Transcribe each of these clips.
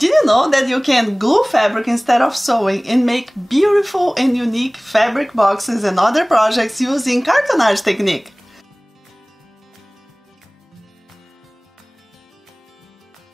Did you know that you can glue fabric instead of sewing and make beautiful and unique fabric boxes and other projects using cartonnage technique?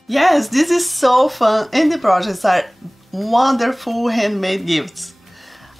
Yes, this is so fun and the projects are wonderful handmade gifts.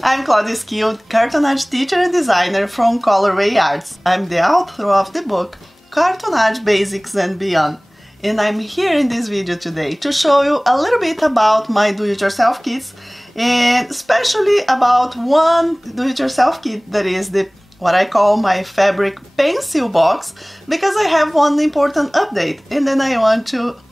I'm Claudia Skilled, cartonnage teacher and designer from ColorWay Arts. I'm the author of the book Cartonnage Basics and Beyond and I'm here in this video today to show you a little bit about my do-it-yourself kits and especially about one do-it-yourself kit that is the what I call my fabric pencil box because I have one important update and then I want to,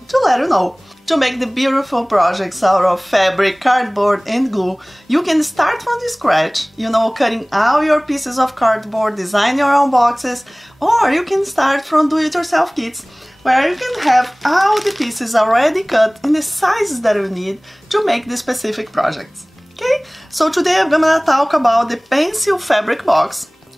to let you know. To make the beautiful projects out of fabric, cardboard and glue, you can start from the scratch, you know, cutting all your pieces of cardboard, design your own boxes, or you can start from do-it-yourself kits where you can have all the pieces already cut in the sizes that you need to make the specific projects. Okay, so today I'm gonna talk about the pencil fabric box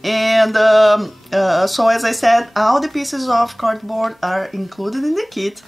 and um, uh, so as I said all the pieces of cardboard are included in the kit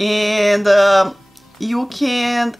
and uh, you can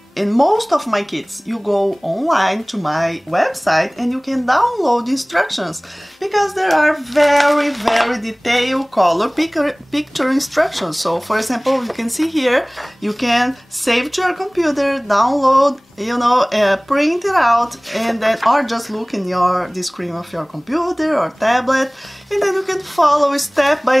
in most of my kits you go online to my website and you can download instructions. Because there are very very detailed color picture, picture instructions. So for example you can see here you can save to your computer download you know uh, print it out and then or just look in your the screen of your computer or tablet and then you can follow step by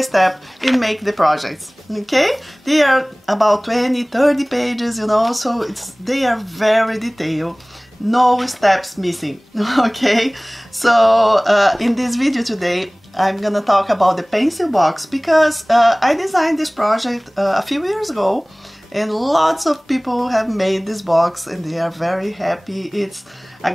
step and make the projects okay? They are about 20 30 pages you know so it's they are very detailed. No steps missing okay? So uh, in this video today I'm gonna talk about the pencil box because uh, I designed this project uh, a few years ago and lots of people have made this box and they are very happy. It's a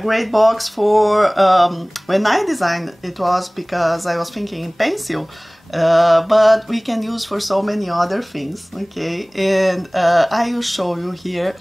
great box for um, when I designed it was because I was thinking in pencil uh, but we can use for so many other things okay? And uh, I will show you here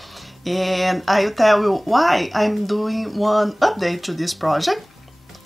and I will tell you why I'm doing one update to this project.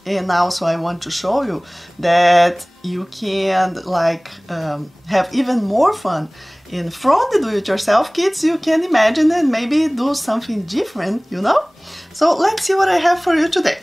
And also I want to show you that you can like um, have even more fun. In from the do-it-yourself kits you can imagine and maybe do something different you know? So let's see what I have for you today.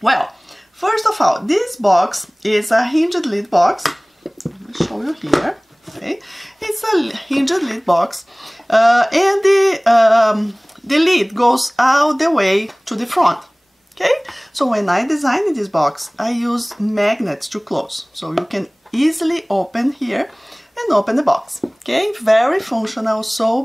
Well First of all, this box is a hinged lid box. Let me show you here. Okay, it's a hinged lid box, uh, and the um, the lid goes all the way to the front. Okay, so when I designed this box, I used magnets to close, so you can easily open here and open the box. Okay, very functional, so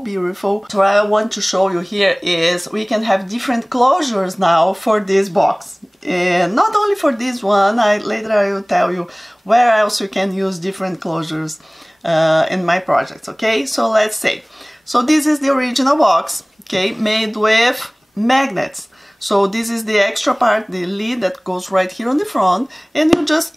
beautiful. So what I want to show you here is we can have different closures now for this box. And not only for this one, I later I will tell you where else you can use different closures uh, in my projects, okay? So let's say, so this is the original box, okay, made with magnets. So this is the extra part, the lid that goes right here on the front, and you just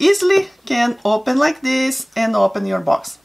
easily can open like this and open your box.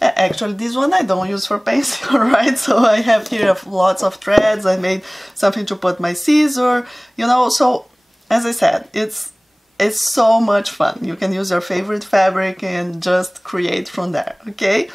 Actually, this one I don't use for pencil, right? So I have here lots of threads. I made something to put my scissor, you know. So as I said, it's it's so much fun. You can use your favorite fabric and just create from there, okay?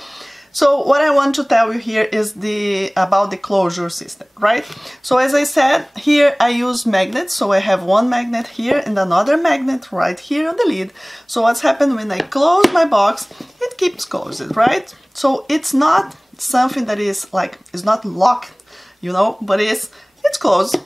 So what I want to tell you here is the about the closure system, right? So as I said, here I use magnets. So I have one magnet here and another magnet right here on the lid. So what's happened when I close my box, it keeps closed, right? So it's not something that is like, it's not locked, you know, but it's, it's closed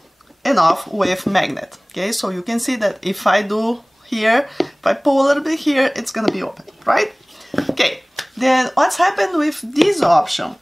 enough with magnet, okay? So you can see that if I do here, if I pull a little bit here, it's gonna be open, right? Okay, then what's happened with this option?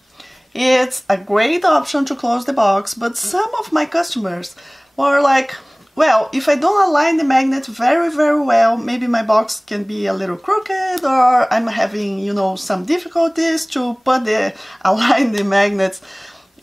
It's a great option to close the box, but some of my customers were like, well, if I don't align the magnet very, very well, maybe my box can be a little crooked or I'm having, you know, some difficulties to put the, align the magnets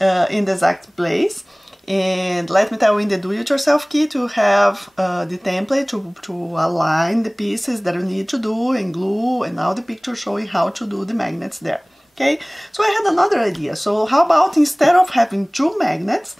uh, in the exact place. And let me tell you, in the do-it-yourself kit, you have uh, the template to, to align the pieces that you need to do and glue and all the pictures showing how to do the magnets there. Okay, so I had another idea. So how about instead of having two magnets,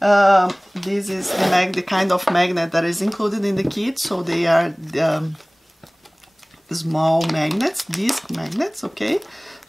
uh, this is the, mag the kind of magnet that is included in the kit. So they are the, um, small magnets, disc magnets, okay?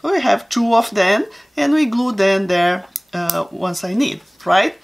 So we have two of them and we glue them there uh, once I need, right?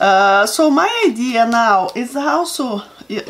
Uh, so my idea now is also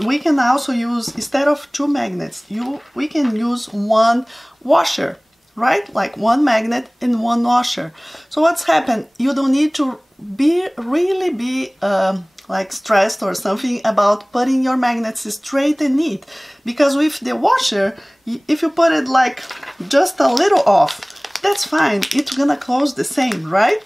we can also use instead of two magnets you we can use one washer right? Like one magnet and one washer. So what's happened? You don't need to be really be um, like stressed or something about putting your magnets straight and neat. Because with the washer if you put it like just a little off that's fine. It's gonna close the same right?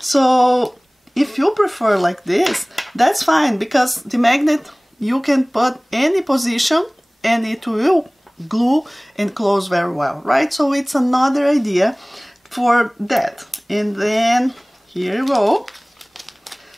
So if you prefer like this that's fine because the magnet you can put any position and it will glue and close very well right so it's another idea for that and then here you go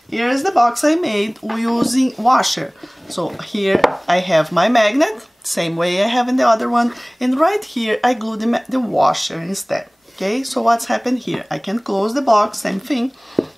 here is the box I made using washer. So here I have my magnet, same way I have in the other one. And right here I glue the, the washer instead. Okay, so what's happened here? I can close the box, same thing.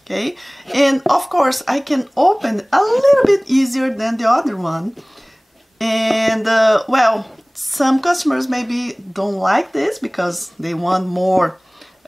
Okay, and of course I can open a little bit easier than the other one. And uh, well, some customers maybe don't like this because they want more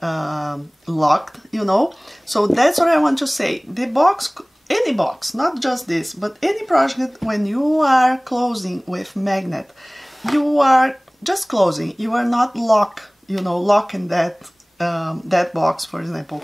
um, locked, you know. So that's what I want to say. The box, any box, not just this, but any project when you are closing with magnet, you are just closing. You are not lock, you know, locking that um, that box, for example.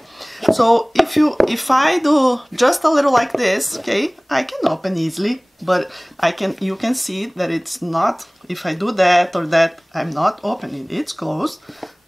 So if you if I do just a little like this, okay, I can open easily, but I can you can see that it's not. If I do that or that, I'm not opening. It's closed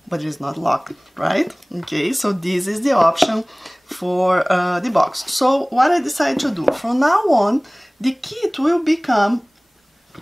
but it's not locked, right? Okay, so this is the option for uh, the box. So what I decided to do, from now on, the kit will become,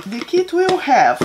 the kit will have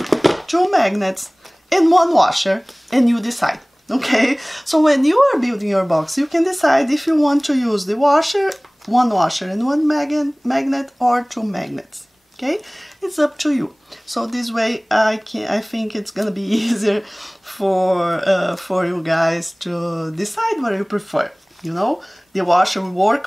two magnets and one washer, and you decide. Okay, so when you are building your box, you can decide if you want to use the washer, one washer and one mag magnet, or two magnets. Okay, it's up to you. So this way, I can I think it's gonna be easier for uh, for you guys to decide what you prefer. You know, the washer will work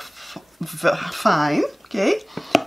fine. Okay,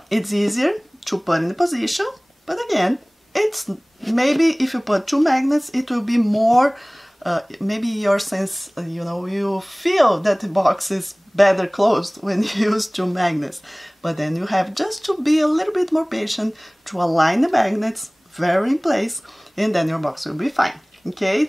it's easier to put in the position, but again, it's maybe if you put two magnets, it will be more. Uh, maybe your sense, uh, you know, you feel that the box is better closed when you use two magnets. But then you have just to be a little bit more patient to align the magnets very in place and then your box will be fine. Okay,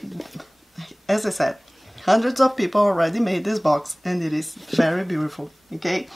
as I said, hundreds of people already made this box and it is very beautiful. Okay,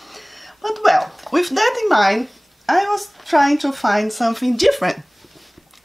but well, with that in mind, I was trying to find something different.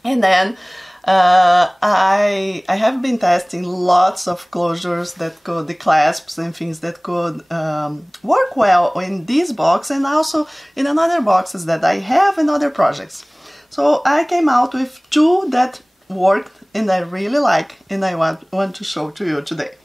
And then uh, I, I have been testing lots of closures that could, the clasps and things that could um, work well in this box and also in another boxes that I have in other projects. So I came out with two that worked and I really like and I want, want to show to you today.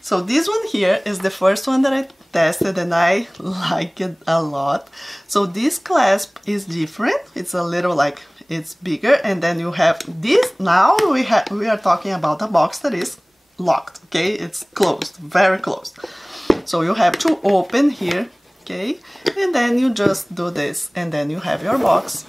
So this one here is the first one that I tested and I like it a lot. So this clasp is different. It's a little like it's bigger and then you have this. Now we have we are talking about a box that is locked okay? It's closed very closed. So you have to open here okay? And then you just do this and then you have your box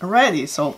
ready. So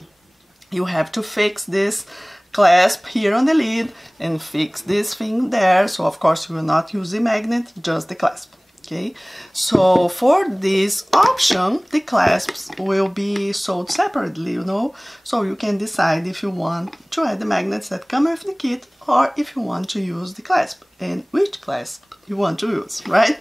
you have to fix this clasp here on the lid and fix this thing there. So of course you will not use the magnet just the clasp okay so for this option the clasps will be sold separately you know? So you can decide if you want to add the magnets that come with the kit or if you want to use the clasp and which clasp you want to use right?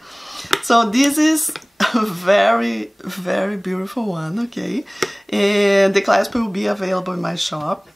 So this is a very very beautiful one okay? And the clasp will be available in my shop.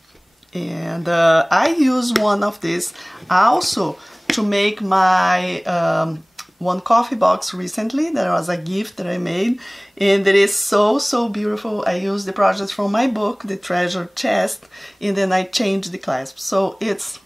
And uh, I use one of these also to make my um, one coffee box recently. There was a gift that I made and it is so, so beautiful. I used the project from my book, The Treasure Chest, and then I changed the clasp. So it's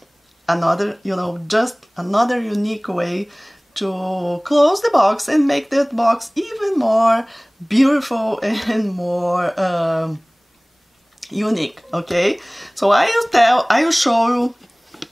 another, you know, just another unique way to close the box and make that box even more beautiful and more um, unique, okay? So I will tell, I will show you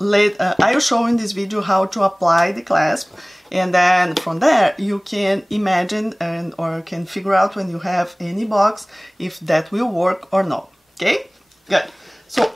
late, uh, I will show in this video how to apply the clasp? And then from there you can imagine and or can figure out when you have any box if that will work or not. Okay? Good. So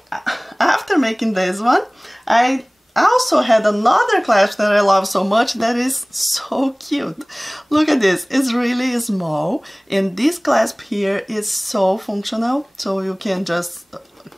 after making this one I also had another clasp that I love so much that is so cute. Look at this, it's really small and this clasp here is so functional. So you can just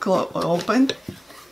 open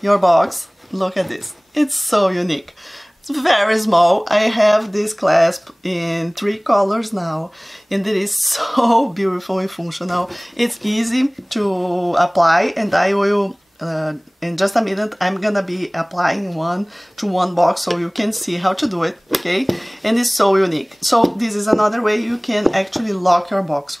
your box. Look at this, it's so unique. It's very small. I have this clasp in three colors now and it is so beautiful and functional. It's easy to apply and I will uh, in just a minute I'm gonna be applying one to one box so you can see how to do it okay and it's so unique so this is another way you can actually lock your box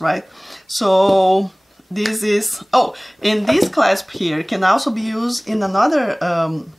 right so this is oh and this clasp here can also be used in another um,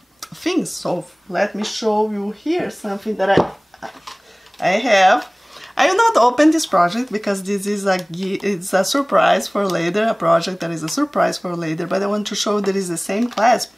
things so let me show you here something that I I have I will not open this project because this is a it's a surprise for later, a project that is a surprise for later, but I want to show that is the same clasp.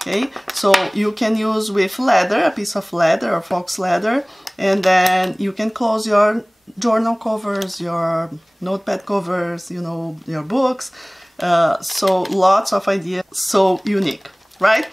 Okay, so you can use with leather, a piece of leather or fox leather, and then you can close your journal covers, your notepad covers, you know, your books. Uh, so lots of ideas, so unique, right?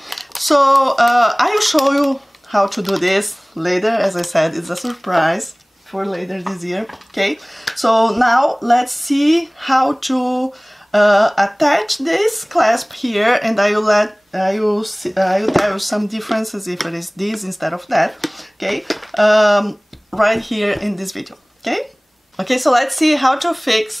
So uh, I will show you how to do this later. As I said, it's a surprise for later this year okay? So now let's see how to uh, attach this clasp here and I will let I will, see, I will tell you some differences if it is this instead of that okay? Um, right here in this video okay? Okay so let's see how to fix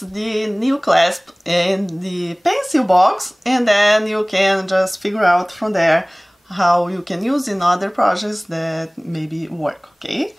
the new clasp in the pencil box and then you can just figure out from there how you can use in other projects that maybe work okay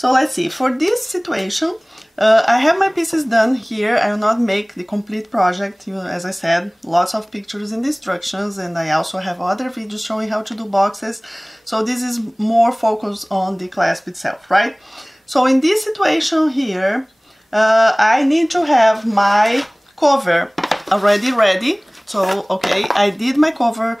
so let's see, for this situation, uh, I have my pieces done here. I will not make the complete project, you as I said, lots of pictures and instructions and I also have other videos showing how to do boxes. So this is more focused on the clasp itself, right? So in this situation here, uh, I need to have my cover already ready. So, okay, I did my cover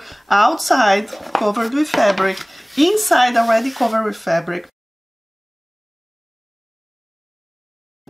outside, covered with fabric, inside already covered with fabric.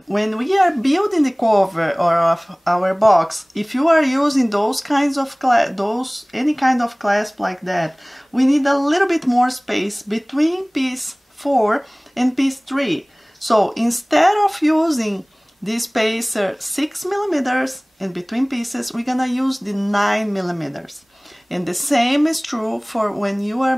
when we are building the cover or of our box, if you are using those kinds of those any kind of clasp like that, we need a little bit more space between piece 4 and piece 3. So instead of using the spacer 6 millimeters in between pieces, we're gonna use the 9 millimeters. And the same is true for when you are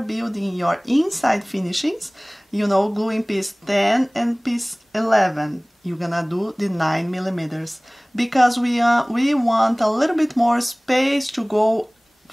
building your inside finishings, you know, gluing piece 10 and piece 11 you're gonna do the 9 millimeters because we uh, we want a little bit more space to go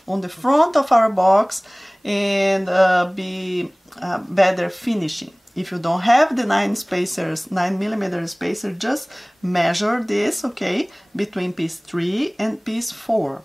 on the front of our box and uh, be uh, better finishing if you don't have the 9 spacers 9 millimeter spacer just measure this okay between piece 3 and piece 4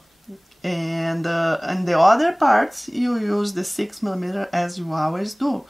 and uh, and the other parts you use the 6 millimeter as you always do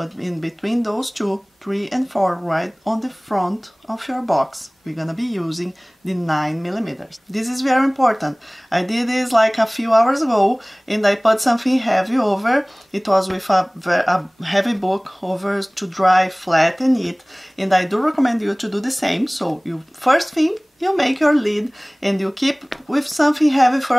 but in between those two, 3 and 4, right on the front of your box, we're gonna be using the 9 millimeters. This is very important. I did this like a few hours ago and I put something heavy over. It was with a, a heavy book over to dry flat and neat and I do recommend you to do the same. So you first thing, you make your lid and you keep with something heavy for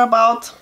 about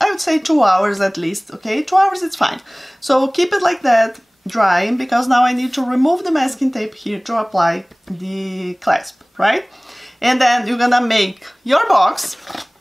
I would say two hours at least, okay? Two hours it's fine. So keep it like that drying because now I need to remove the masking tape here to apply the clasp, right? And then you're gonna make your box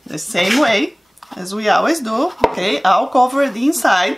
the same way as we always do, okay? I'll cover the inside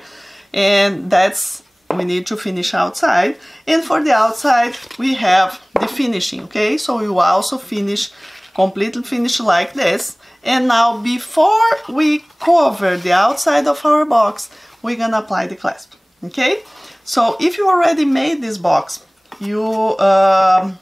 and that's we need to finish outside and for the outside we have the finishing okay so you also finish completely finish like this and now before we cover the outside of our box we're gonna apply the clasp okay so if you already made this box, you um,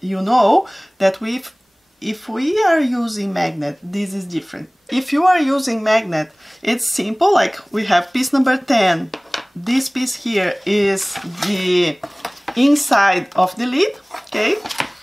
you know that we if we are using magnet, this is different. If you are using magnet, it's simple, like we have piece number 10. This piece here is the inside of the lid, okay?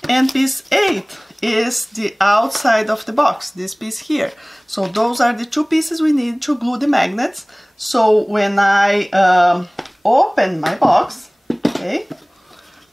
And piece 8 is the outside of the box, this piece here. So those are the two pieces we need to glue the magnets. So when I um, open my box, okay,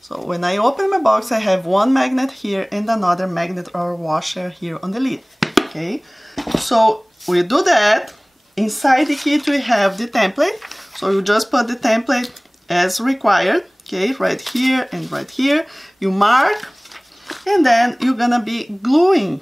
so when I open my box, I have one magnet here and another magnet or washer here on the lid, okay. So we do that. Inside the kit we have the template. So you just put the template as required, okay, right here and right here. You mark. And then you're gonna be gluing.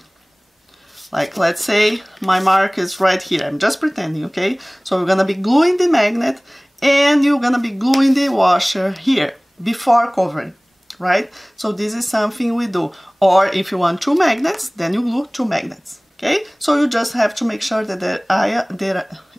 Like let's say my mark is right here. I'm just pretending okay? So we're gonna be gluing the magnet and you're gonna be gluing the washer here before covering right? So this is something we do. Or if you want two magnets then you glue two magnets okay? So you just have to make sure that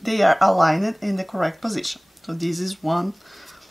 they are, aligned in the correct position. So this is one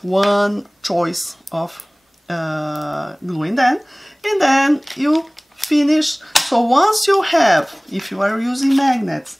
one choice of uh, gluing them. And then you finish. So once you have if you are using magnets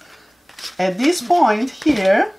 at this point here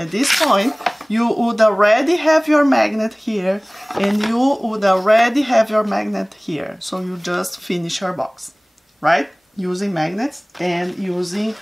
at this point you would already have your magnet here and you would already have your magnet here. So you just finish your box right? Using magnets and using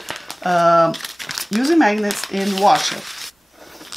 uh, using magnets in washer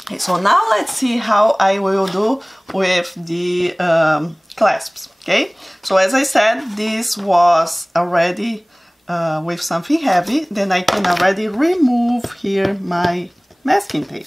okay, so now let's see how I will do with the um, clasps okay? So as I said this was already uh, with something heavy then I can already remove here my masking tape.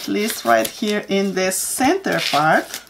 At least right here in this center part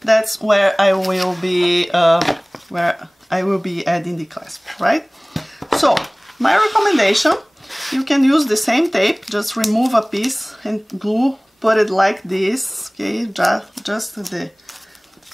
that's where I will be uh, where I will be adding the clasp right? So my recommendation you can use the same tape just remove a piece and glue put it like this okay just, just the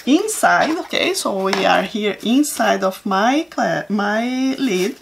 inside okay? So we are here inside of my my lid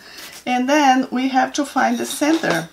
and then we have to find the center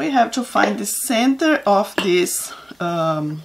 we have to find the center of this um,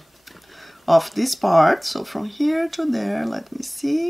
of this part. So from here to there let me see.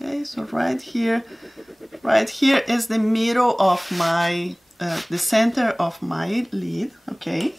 Okay so right here right here is the middle of my uh, the center of my lid okay?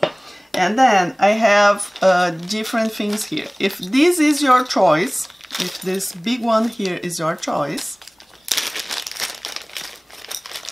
And then I have uh, different things here. If this is your choice if this big one here is your choice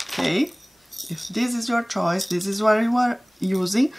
okay if this is your choice this is what you are using.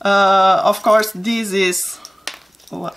Uh, of course this is well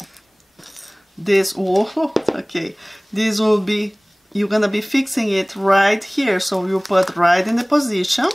this oh, okay this will be you're gonna be fixing it right here. So you put right in the position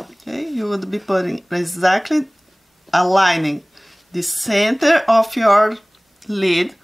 Okay, you would be putting exactly aligning the center of your lid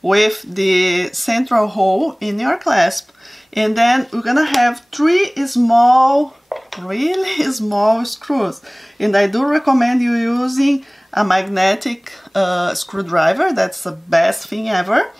with the central hole in your clasp. And then we're gonna have three small really small screws. And I do recommend you using a magnetic uh, screwdriver. That's the best thing ever.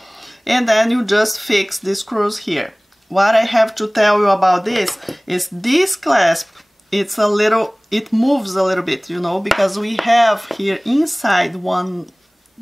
And then you just fix the screws here. What I have to tell you about this is this clasp it's a little it moves a little bit you know because we have here inside one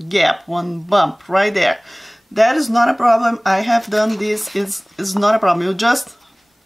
gap one bump right there. That is not a problem. I have done this. It's, is not a problem. You just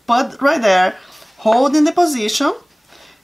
put right there hold in the position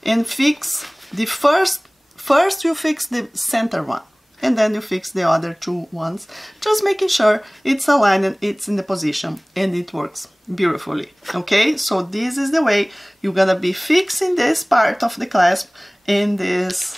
and fix the first first you fix the center one and then you fix the other two ones. Just making sure it's aligned and it's in the position and it works beautifully okay? So this is the way you're gonna be fixing this part of the clasp in this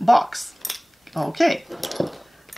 box okay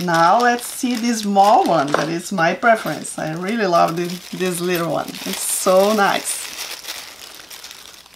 now let's see this small one that is my preference. I really love this, this little one. It's so nice.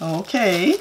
Okay.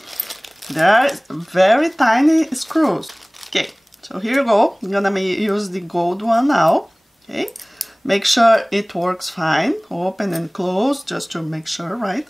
There are very tiny screws. Okay. So here you go. I'm gonna use the gold one now. Okay. Make sure it works fine. Open and close just to make sure right?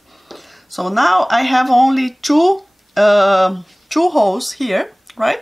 So now I have only two uh, two holes here right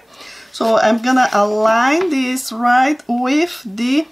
so I'm gonna align this right with the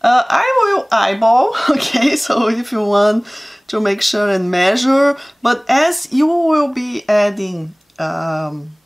uh, I will eyeball okay? So if you want to make sure and measure but as you will be adding um,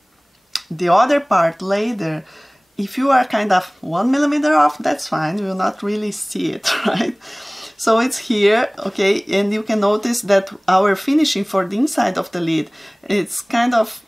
the other part later if you are kind of one millimeter off, that's fine, you will not really see it, right? So it's here, okay, and you can notice that our finishing for the inside of the lid, it's kind of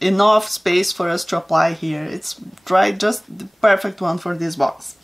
enough space for us to apply here. It's right, just the perfect one for this box.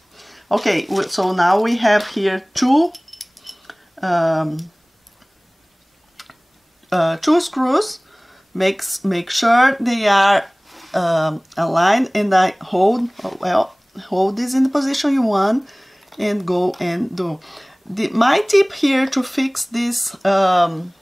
Okay, so now we have here two um, uh, two screws. Makes make sure they are um, a line and I hold, well, hold this in the position you want and go and do. the, my tip here to fix this um,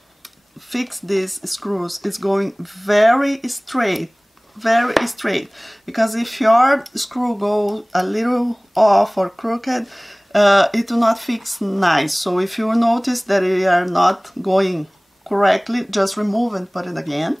fix these screws is going very straight very straight. Because if your screw goes a little off or crooked uh, it will not fix nice. So if you notice that they are not going correctly just remove and put it again.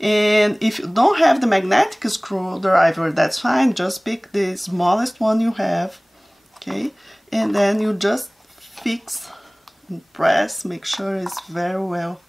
And if you don't have the magnetic screwdriver that's fine. Just pick the smallest one you have okay? And then you just fix and press make sure it's very well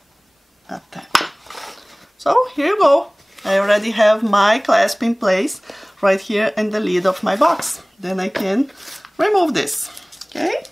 attached so here you go. I already have my clasp in place right here in the lid of my box. Then I can remove this okay?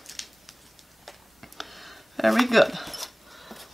Very good.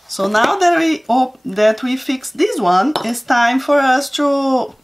So now that we oh, that we fix this one it's time for us to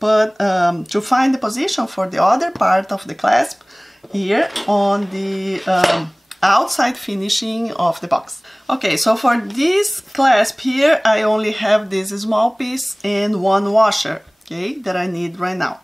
put um, to find the position for the other part of the clasp here on the um, outside finishing of the box. Okay, so for this clasp here, I only have this small piece and one washer, okay, that I need right now.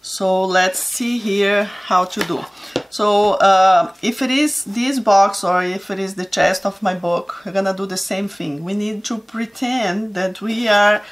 So let's see here how to do. So uh, if it is this box or if it is the chest of my book, we're gonna do the same thing. We need to pretend that we are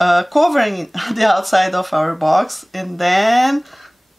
uh, covering the outside of our box and then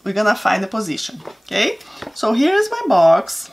we're gonna find the position okay? So here's my box.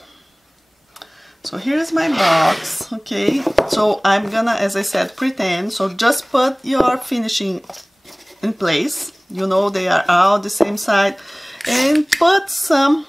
So here's my box okay? So I'm gonna as I said pretend. So just put your finishing in place. You know they are all the same side. And put some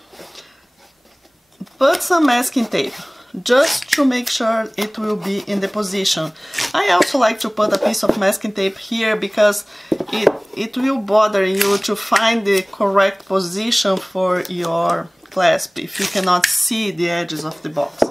put some masking tape just to make sure it will be in the position. I also like to put a piece of masking tape here because it, it will bother you to find the correct position for your clasp if you cannot see the edges of the box.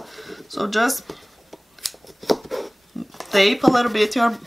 So just tape a little bit your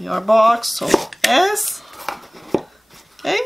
your box so as okay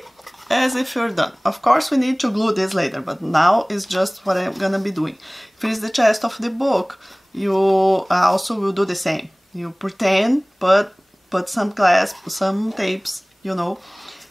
as if you're done. Of course we need to glue this later, but now is just what I'm gonna be doing. If the chest of the book, you also will do the same. You pretend, but put some clasp, some tapes, you know,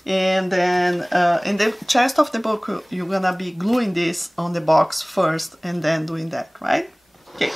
and then uh, in the chest of the book, you're gonna be gluing this on the box first and then doing that, right? Okay.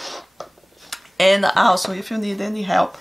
And also, if you need any help,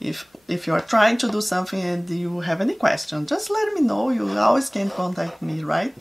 if if you are trying to do something and you have any question, just let me know. You always can contact me, right?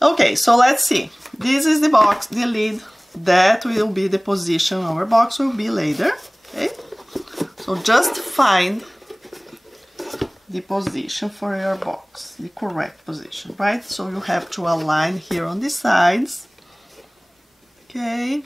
Okay, so let's see. This is the box, the lid. That will be the position our box will be later. Okay, so just find the position for your box, the correct position, right? So you have to align here on the sides. Okay,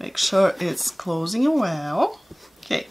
make sure it's closing well. Okay,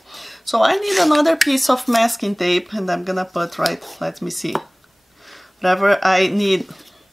so I need another piece of masking tape and I'm gonna put right, let me see. Whatever I need,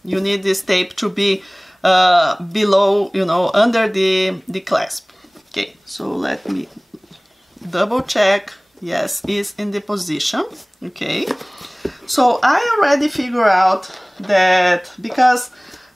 you need this tape to be uh, below, you know, under the, the clasp. Okay, so let me double check. Yes, is in the position. Okay, so I already figure out that because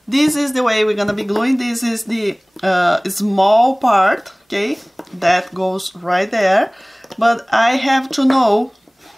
this is the way we're gonna be gluing, this is the uh, small part, okay, that goes right there but I have to know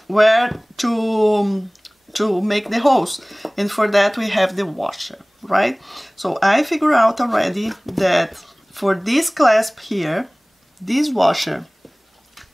where to to make the holes and for that we have the washer right? So I figure out already that for this clasp here this washer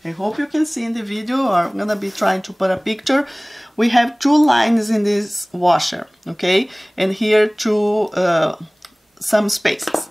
I hope you can see in the video or I'm gonna be trying to put a picture. We have two lines in this washer okay? And here two uh, some spaces.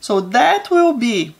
So that will be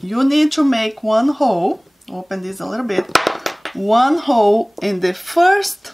you need to make one hole open this a little bit one hole in the first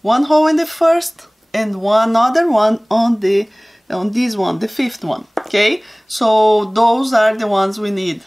one hole in the first and one other one on the on this one the fifth one okay? So those are the ones we need.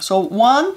So one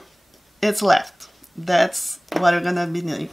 is left. That's what we're gonna be needing.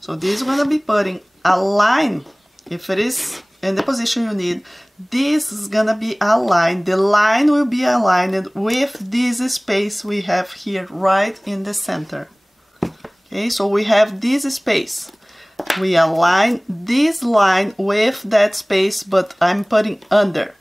So this is gonna be putting a line. If it is in the position you need this is gonna be aligned the line will be aligned with this space we have here right in the center. Okay so we have this space we align this line with that space but I'm putting under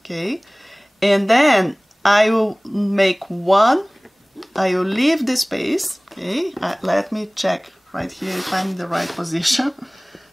okay? And then I will make one I will leave the space okay? Uh, let me check right here if I'm in the right position.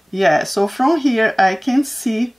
Yeah so from here I can see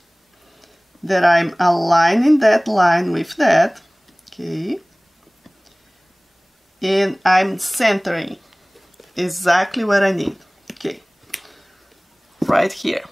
that I'm aligning that line with that, okay, and I'm centering exactly what I need, right here,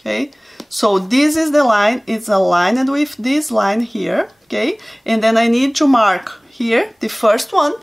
okay. So this is the line, it's aligned with this line here, okay, and then I need to mark here the first one,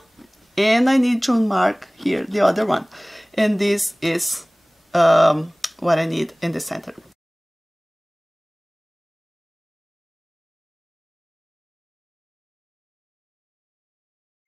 and I need to mark here the other one, and this is um, what I need in the center.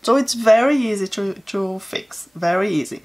So it's very easy to, to fix, very easy.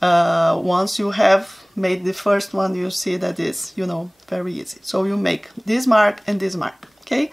Uh, once you have made the first one, you see that it's, you know, very easy. So you make this mark and this mark, okay?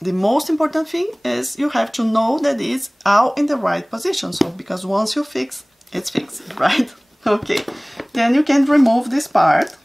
The most important thing is you have to know that it's all in the right position. So because once you fix, it's fixed, right? Okay, then you can remove this part.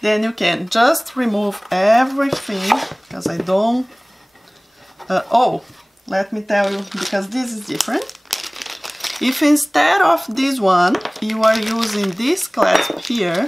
Then you can just remove everything because I don't, uh, oh, let me tell you because this is different if instead of this one you are using this clasp here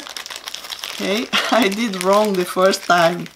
okay I did wrong the first time.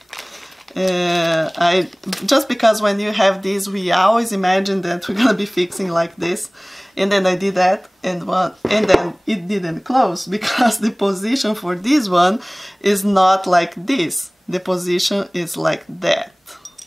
Uh, I just because when you have this we always imagine that we're gonna be fixing like this. And then I did that and one and then it didn't close because the position for this one is not like this. The position is like that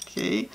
okay?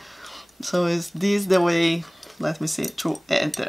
So is this the way let me see to enter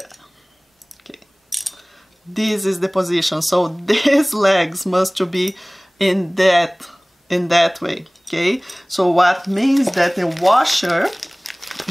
this is the position. So these legs must to be in that in that way okay? So what means that the washer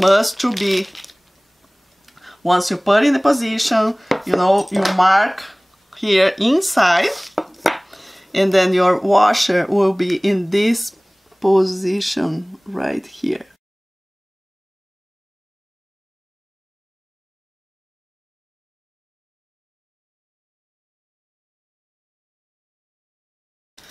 must to be once you put in the position you know you mark here inside and then your washer will be in this position right here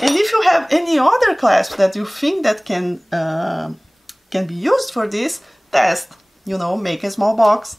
And if you have any other clasp that you think that can uh, can be used for this, test. You know, make a small box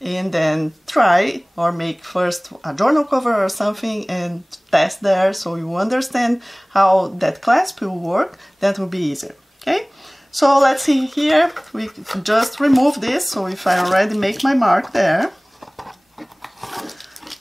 and then try or make first a journal cover or something and test there so you understand how that clasp will work. That will be easier. Okay. So let's see here, we just remove this. So if I already make my mark there,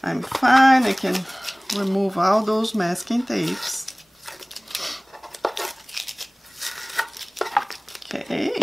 I'm fine. I can remove all those masking tapes. Okay,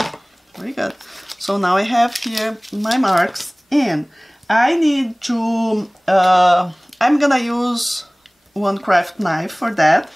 very good. So now I have here my marks and I need to, uh, I'm gonna use one craft knife for that.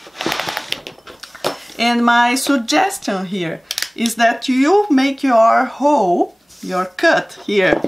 And my suggestion here is that you make your hole, your cut here,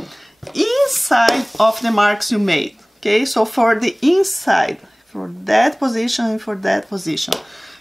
inside of the marks you made. Okay, so for the inside, for that position for that position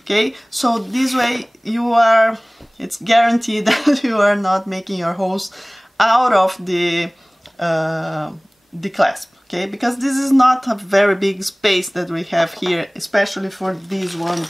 okay? So this way you are it's guaranteed that you are not making your holes out of the uh, the clasp okay? Because this is not a very big space that we have here especially for this one.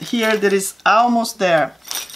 Here there is almost there.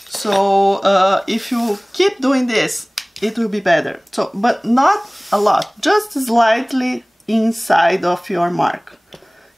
So uh, if you keep doing this it will be better. So but not a lot just slightly inside of your mark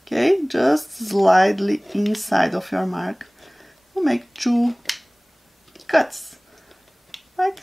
okay just slightly inside of your mark. You make two cuts. Like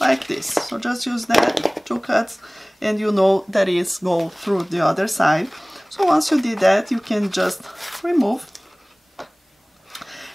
like this. So just use that two cuts and you know that is go through the other side. So once you did that you can just remove.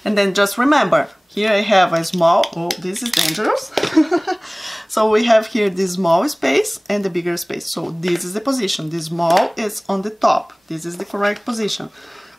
And then just remember here I have a small oh this is dangerous So we have here the small space and the bigger space. So this is the position. The small is on the top. This is the correct position.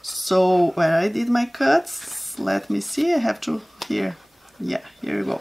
So where I did my cuts, let me see, I have to, here, yeah, here you go.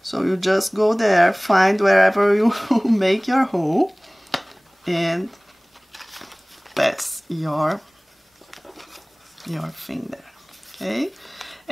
So you just go there, find wherever you make your hole and pass your, your thing there, okay?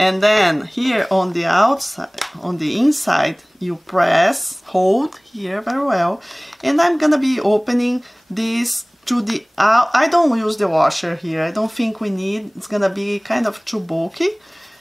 And then here on the outside, on the inside, you press, hold here very well. And I'm gonna be opening this to the out. I don't use the washer here. I don't think we need. It's gonna be kind of too bulky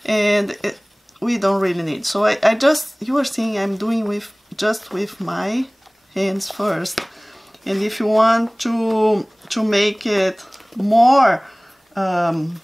and it, we don't really need. So I, I just, you are seeing I'm doing with just with my hands first. And if you want to, to make it more um,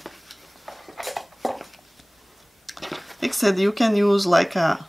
Said, you can use like a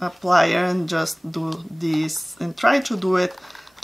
a plier and just do this and try to do it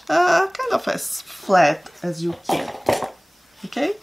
uh, kind of as flat as you can. Okay,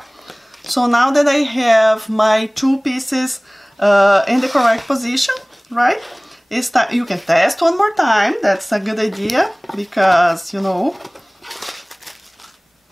so now that I have my two pieces uh, in the correct position, right? It's time you can test one more time. That's a good idea because you know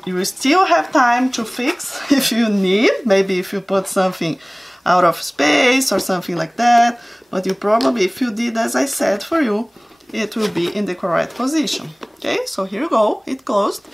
you still have time to fix if you need. Maybe if you put something out of space or something like that. But you probably, if you did as I said for you, it will be in the correct position. Okay, so here you go, it closed.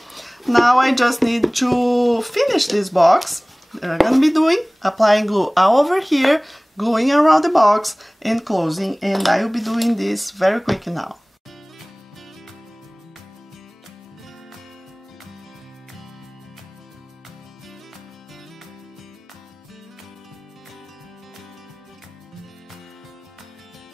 Now I just need to finish this box. I'm gonna be doing applying glue all over here, gluing around the box and closing and I will be doing this very quick now.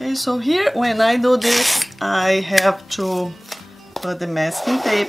Okay, so here when I do this, I have to put the masking tape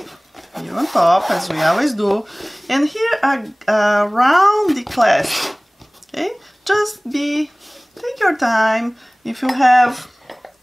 here on top, as we always do. And here around the clasp, okay, just be, take your time. If you have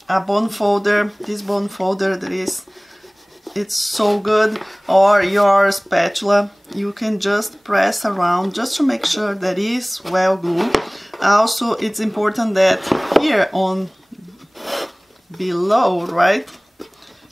a bone folder, this bone folder that is, it's so good, or your spatula, you can just press around just to make sure that is well glued. Also, it's important that here on below, right,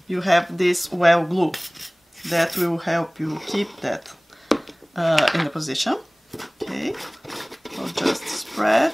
you have this well glue that will help you keep that uh, in the position. Okay, so just spread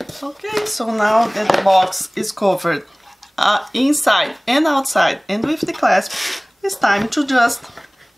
Okay, so now that the box is covered uh, inside and outside and with the clasp, it's time to just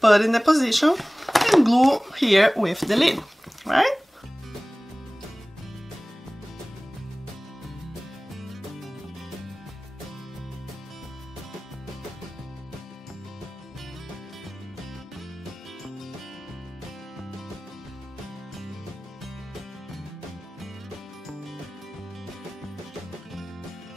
put in the position and glue here with the lid,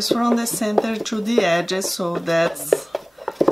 always from the center to the edges so that's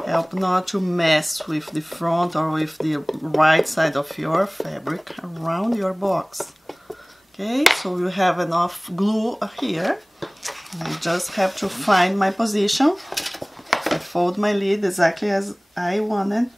help not to mess with the front or with the right side of your fabric around your box. Okay so you have enough glue here. I just have to find my position I fold my lid exactly as I wanted.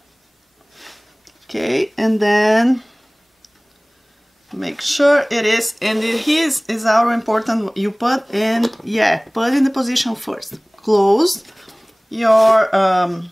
Okay and then make sure it is and his is our important you put in yeah put in the position first. Close your um,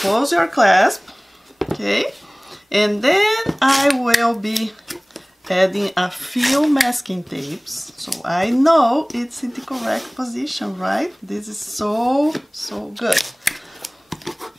close your clasp okay? And then I will be adding a few masking tapes. So I know it's in the correct position right? This is so so good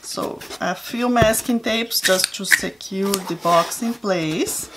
so a few masking tapes just to secure the box in place.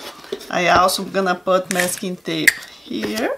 I also gonna put masking tape here,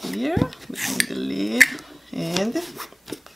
here, between the lid and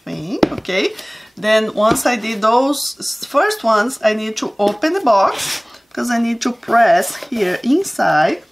thing, okay? Then once I did those first ones, I need to open the box because I need to press here inside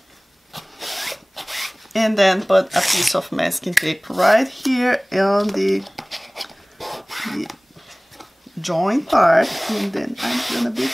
and then put a piece of masking tape right here on the, the joint part and then I'm gonna be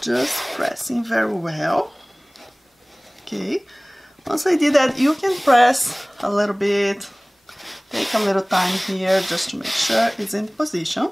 just pressing very well okay Once I did that, you can press a little bit, take a little time here just to make sure it's in position.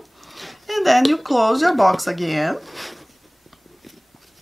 And then you close your box again.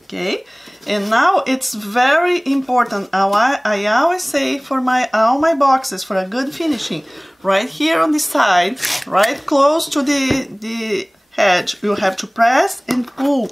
Okay, and now it's very important. I, I always say for my all my boxes for a good finishing, right here on the side, right close to the, the edge, you have to press and pull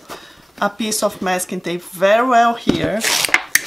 a piece of masking tape very well here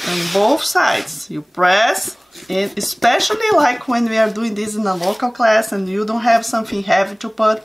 on both sides. You press, and especially like when we are doing this in a local class and you don't have something heavy to put,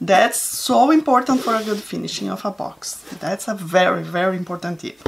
that's so important for a good finishing of a box. That's a very, very important tip.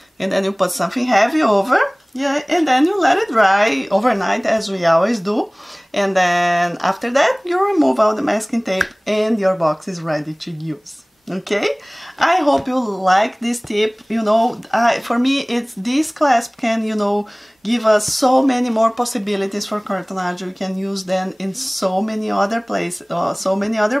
And then you put something heavy over, yeah, and then you let it dry overnight as we always do. And then after that, you remove all the masking tape and your box is ready to use. Okay? I hope you like this tip. You know I, for me it's this clasp can you know give us so many more possibilities for cartonnage we can use them in so many other places uh, so many other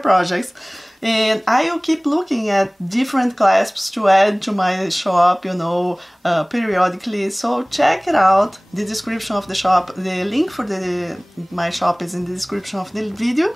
projects and I will keep looking at different clasps to add to my shop, you know, uh, periodically. So check it out. The description of the shop, the link for the my shop is in the description of the video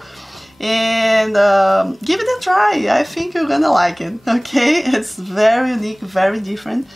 and um, give it a try. I think you're gonna like it, okay? It's very unique, very different.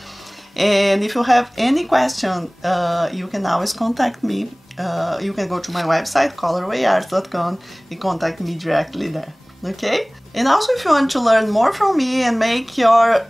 And if you have any question, uh, you can always contact me. Uh, you can go to my website, colorwayarts.com, and contact me directly there, okay? And also if you want to learn more from me and make your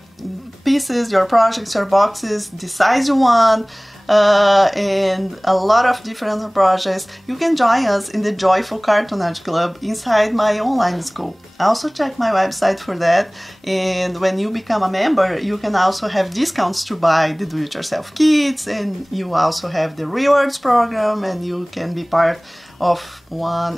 pieces, your projects, your boxes the size you want, uh, and a lot of different projects, you can join us in the Joyful Cartonnage Club inside my online school. Also check my website for that and when you become a member you can also have discounts to buy the do-it-yourself kits and you also have the rewards program and you can be part of one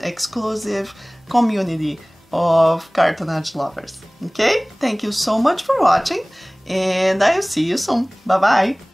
exclusive community of cartonnage lovers. Okay? Thank you so much for watching and I'll see you soon. Bye bye!